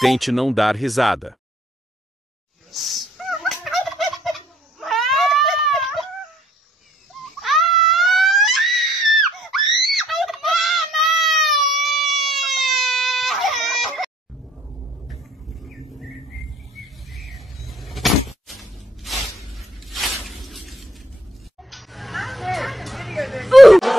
Tente não dar risada.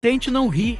Tente não rir.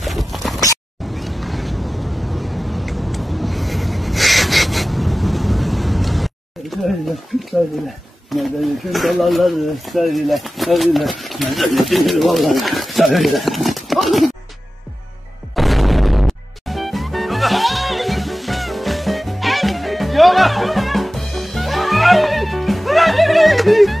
Söyle.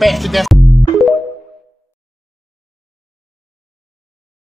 perto dessa